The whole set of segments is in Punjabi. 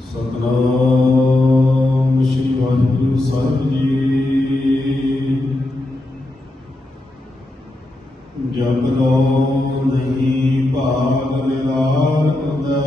ਸਤਨਾਮ ਸ੍ਰੀ ਵਾਹਿਗੁਰੂ ਸਾਹਿਬ ਜੀ। ਜਪ ਲੋ ਨਹੀਂ ਭਾਗ ਨਿਵਾਰ ਉਦੈ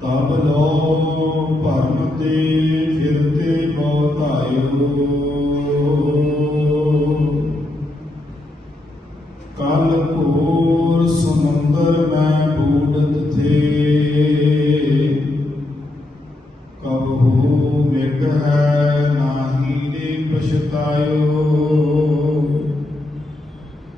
ਤਬ ਲੋ ਭਰਮ ਤੇ ਫਿਰਤੇ ਬਹੁਤਾਇਓ ਕਲ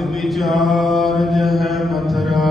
ਤਤ ਵਿਚਾਰ ਜਹ ਮਥਰਾ।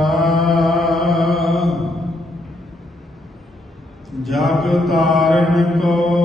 ਜਗ ਤਾਰਨ ਕੋ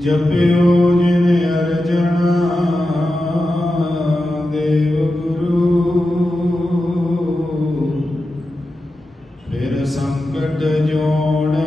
ਜਪਿਓ ਜਿਨ ਅਰਜਨ ਦੇਵ ਗੁਰੂ। ਫਿਰ ਸੰਕਟ ਜੋਣਾ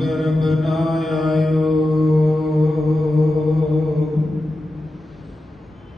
ਗਰਬ ਨਾ ਆਇਓ।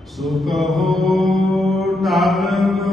ਸੋ ਕਹੋ ਤਬ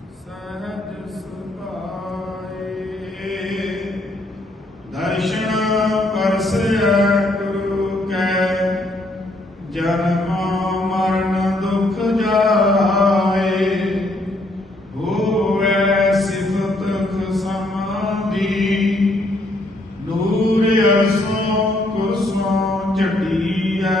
ਕੁਸੋਂ ਝਟੀਐ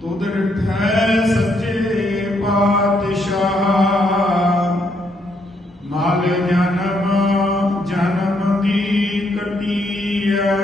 ਤੁਧ ਡਿਠੈ ਸੱਚੇ ਪਾਤਸ਼ਾਹ। ਮਾਲ ਜਨਮ ਜਨਮ ਦੀ ਕਟੀਐ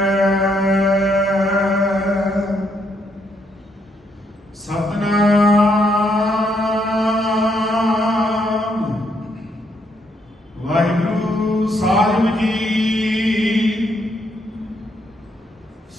ਸਤਨਾਮ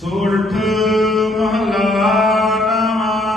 ਸੋਰਠ ਮਹਲਾ ਨਵਾਂ।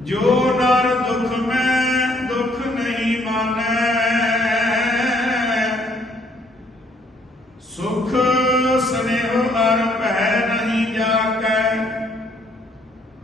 ਜੋ ਨਰ ਦੁਖ ਮੈਂ ਦੁਖ ਨਹੀਂ ਮਾਨੈ। ਸੁਖ ਸਨੇਹ ਅਰ ਭੈ ਨਹੀਂ ਜਾਕੈ।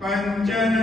ਕੰਚਨ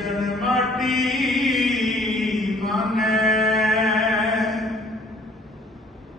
ਕੰਚਨ ਮਾਟੀ ਮਾਨੈ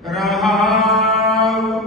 ਰਹਾਉ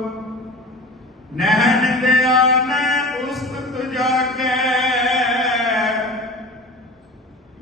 ਨਹਿਨ ਦਿਆ ਮੈਂ ਉਸਤਤ ਜਾਕੈ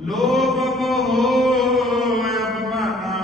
ਲੋਭ ਮੋਹ ਅਭਮਾਨਾ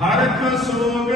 ਹਰਖ ਸੋਗ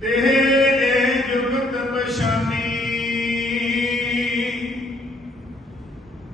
ਤੇਰੇ ਜੁਗਤ ਪਛਾਨੀ।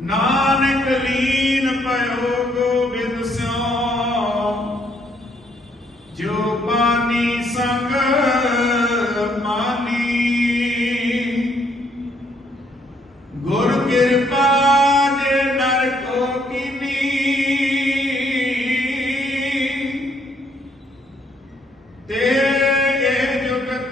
ਨਾਨਕ ਲੀਨ ਭਇਓ ਗੋਬਿੰਦ ਸਿਓ ਜੋ ਪਾਨੀ ਸੰਗ ਮਾਨੀ। ਗੁਰ ਕਿਰਪਾ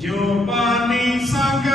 ਜਿਉ ਪਾਣੀ ਸੰਗ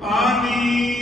ਪਾਣੀ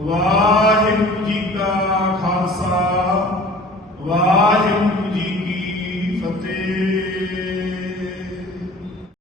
ਵਾਹਿਗੁਰੂ ਜੀ ਕਾ ਖਾਲਸਾ।